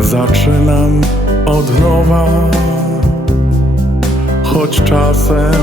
Zaczynam od nowa, choć czasem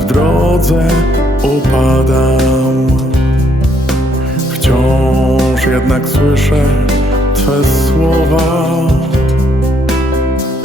w drodze upadam. Wciąż jednak słyszę Twe słowa.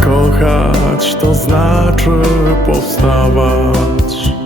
Kochać to znaczy powstawać.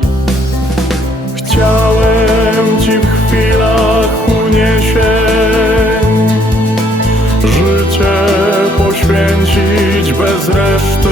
Poświęcić bez reszty.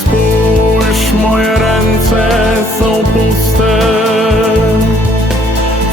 Spójrz, moje ręce są puste.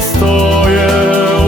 Stoję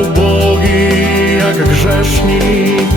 ubogi jak grzesznik.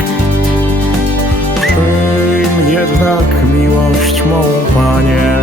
Przyjm jednak miłość mą, Panie.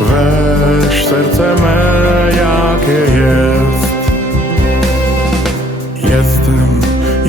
Weź serce me, jakie jest.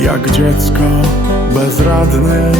Jak dziecko bezradny.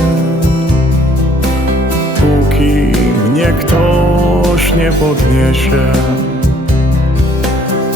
Póki mnie ktoś nie podniesie,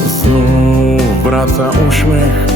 znów wraca uśmiech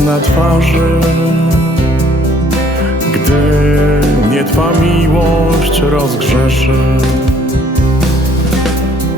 na twarzy. Gdy mnie Twa miłość rozgrzeszy.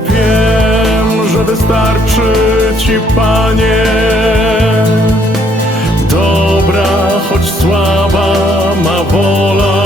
Wiem, że wystarczy Ci, Panie, choć słaba ma wola.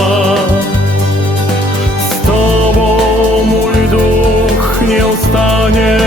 Z Tobą mój duch nie ustanie,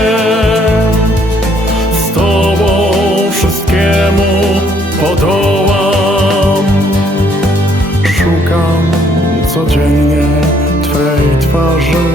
z Tobą wszystkiemu podołam. Szukam codziennie Twej twarzy.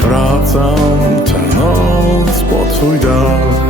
Wracam tę noc po Twój dach.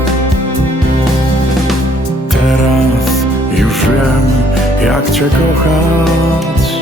Jak Cię kochać.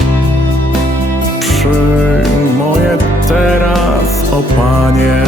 Przyjm moje teraz, o Panie.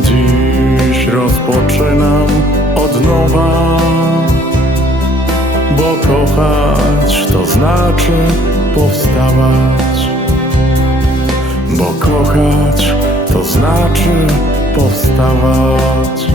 Dziś rozpoczynam od nowa. Bo kochać to znaczy powstawać. Bo kochać to znaczy powstawać.